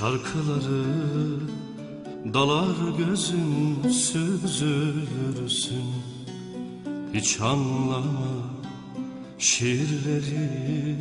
Şarkıları dalar gözün süzülürsün. Hiç anlama şiirleri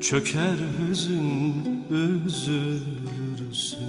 Çöker hüzün üzülürsün.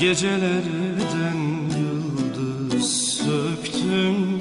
Gecelerden yıldız söktüm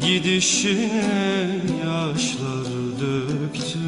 Gidişine yaşlar döktüm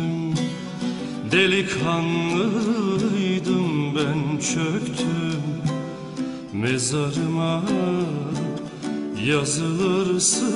Delikanlıydım ben çöktüm Mezarıma. Yazılırsın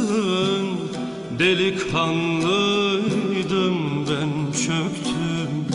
Delikanlıydım ben çöktüm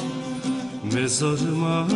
Mezarıma.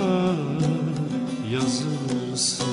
Yazılırsın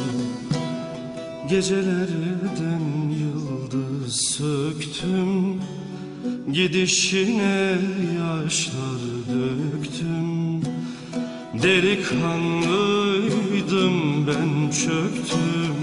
Gecelerden yıldız söktüm Gidişine yaşlar döktüm. Delikanlıydım ben çöktüm.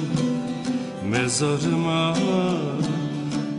Mezarıma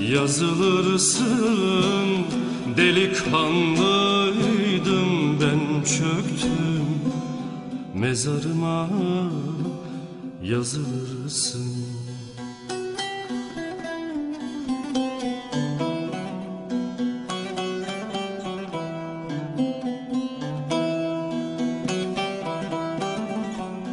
yazılırsın Delikanlıydım ben çöktüm. Mezarıma yazılırsın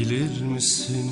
Bilir misin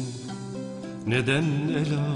neden ela?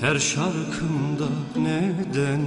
Her şarkımda neden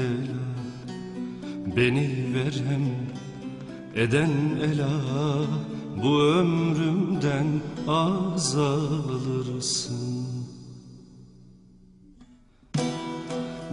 ela? Beni verem eden ela bu ömrümden azalırsın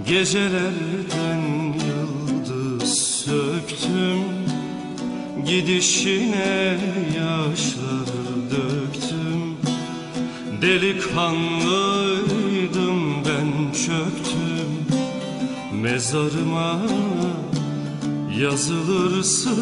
Gecelerden yıldız söktüm Gidişine yaşlar Delikanlıydım ben çöktüm Mezarıma. Yazılırsın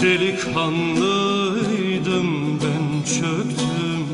Delikanlıydım ben çöktüm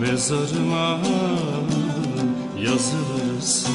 Mezarıma. Yazılırsın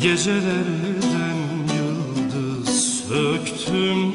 Gecelerden yıldız söktüm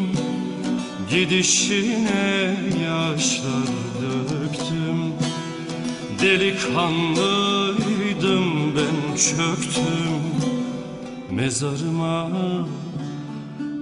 Gidişine yaşlar döktüm. Delikanlıydım ben çöktüm. Mezarıma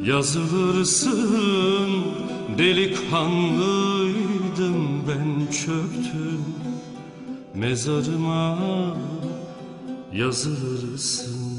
yazılırsın. Delikanlıydım ben çöktüm. Mezarıma yazılırsın